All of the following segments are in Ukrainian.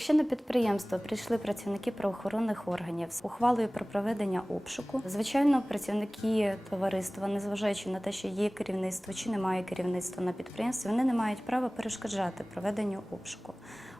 Якщо на підприємство прийшли працівники правоохоронних органів з ухвалою про проведення обшуку, звичайно, працівники товариства, незважаючи на те, що є керівництво чи немає керівництва на підприємстві, вони не мають права перешкоджати проведенню обшуку.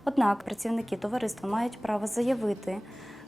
Однак працівники товариства мають право заявити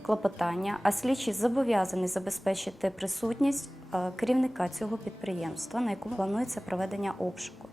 клопотання, а слідчий зобов'язаний забезпечити присутність е, керівника цього підприємства, на якому планується проведення обшуку.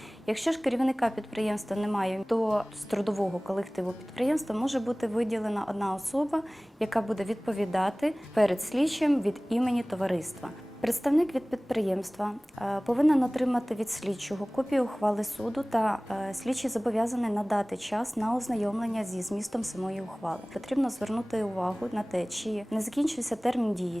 Якщо ж керівника підприємства немає, то з трудового колективу підприємства може бути виділена одна особа, яка буде відповідати перед слідчим від імені товариства. Представник від підприємства е, повинен отримати від слідчого копію ухвали суду та е, слідчий зобов'язаний надати час на ознайомлення зі змістом самої ухвали. Потрібно звернути увагу на те, чи не закінчився термін дії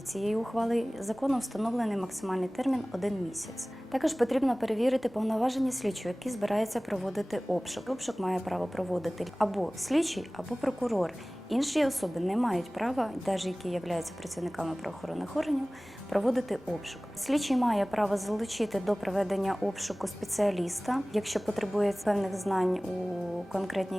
цієї ухвали. Законом встановлений максимальний термін один місяць. Також потрібно перевірити повноваження слідчого, який збирається проводити обшук. Обшук має право проводити або слідчий, або прокурор. Інші особи не мають права, навіть які являються працівниками правоохоронних органів, проводити обшук. Слідчий має право залучити до проведення обшуку спеціаліста, якщо потребує певних знань у конкретній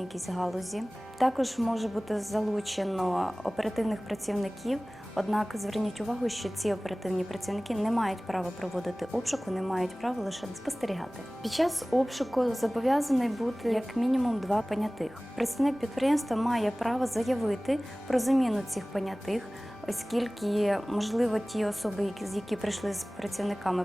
якійсь галузі. Також може бути залучено оперативних працівників. Однак зверніть увагу, що ці оперативні працівники не мають права проводити обшуку, не мають право лише спостерігати. Під час обшуку зобов'язаний бути як мінімум два понятих. Представник підприємства має право заявити про заміну цих понятих, оскільки можливо ті особи, які, прийшли з працівниками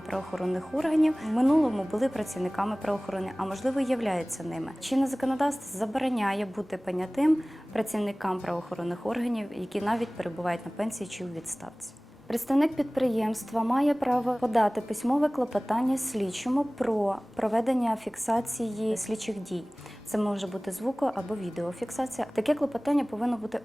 правоохоронних органів, в минулому були працівниками правоохорони, а можливо являються ними. Чинне законодавство забороняє бути понятим працівникам правоохоронних органів, які навіть перебувають на пенсії чи у відставці. Представник підприємства має право подати письмове клопотання слідчому про проведення фіксації слідчих дій. Це може бути звуко або відеофіксація. Таке клопотання повинно бути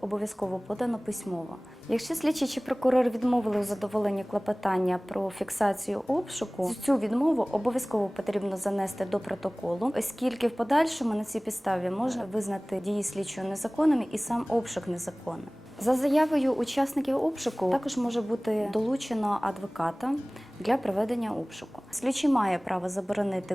обов'язково подано письмово. Якщо слідчий чи прокурор відмовили у задоволенні клопотання про фіксацію обшуку, цю відмову обов'язково потрібно занести до протоколу, оскільки в подальшому на цій підставі можна визнати дії слідчого незаконними і сам обшук незаконним. За заявою учасників обшуку також може бути долучено адвоката для проведення обшуку. Слідчий має право заборонити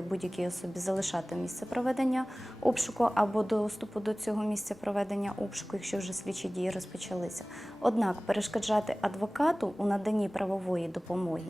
будь-якій особі залишати місце проведення обшуку або доступу до цього місця проведення обшуку, якщо вже слідчі дії розпочалися. Однак перешкоджати адвокату у наданні правової допомоги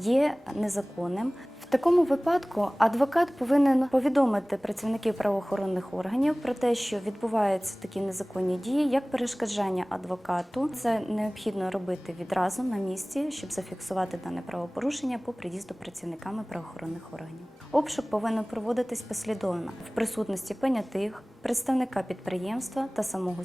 є незаконним. В такому випадку адвокат повинен повідомити працівників правоохоронних органів про те, що відбуваються такі незаконні дії, як перешкоджання адвокату. Це необхідно робити відразу на місці, щоб зафіксувати дане правопорушення по приїзду працівниками правоохоронних органів. Обшук повинен проводитись послідовно в присутності понятих, представника підприємства та самого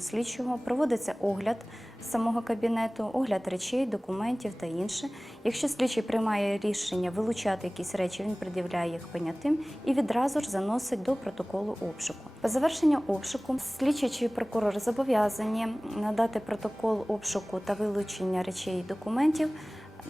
слідчого. Проводиться огляд самого кабінету, огляд речей, документів та інше. Якщо слідчий приймає рішення вилучати якісь речі, він пред'являє їх понятим і відразу ж заносить до протоколу обшуку. По завершенню обшуку слідчий чи прокурор зобов'язані надати протокол обшуку та вилучення речей і документів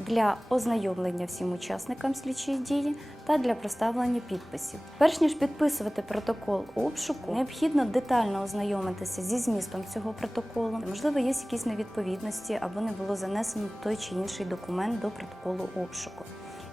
для ознайомлення всім учасникам слідчої дії та для проставлення підписів. Перш ніж підписувати протокол обшуку, необхідно детально ознайомитися зі змістом цього протоколу. Можливо, є якісь невідповідності або не було занесено той чи інший документ до протоколу обшуку.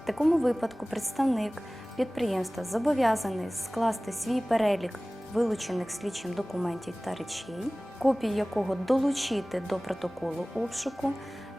В такому випадку представник підприємства зобов'язаний скласти свій перелік вилучених слідчим документів та речей, копії якого долучити до протоколу обшуку.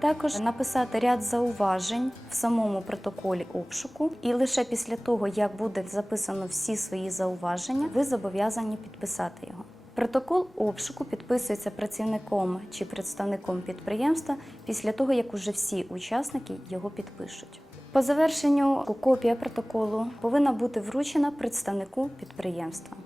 Також написати ряд зауважень в самому протоколі обшуку, і лише після того, як буде записано всі свої зауваження, ви зобов'язані підписати його. Протокол обшуку підписується працівником чи представником підприємства після того, як уже всі учасники його підпишуть. По завершенню копія протоколу повинна бути вручена представнику підприємства.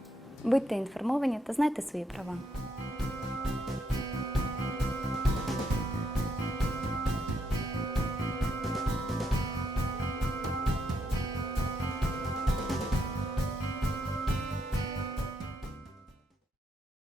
Будьте інформовані та знайте свої права.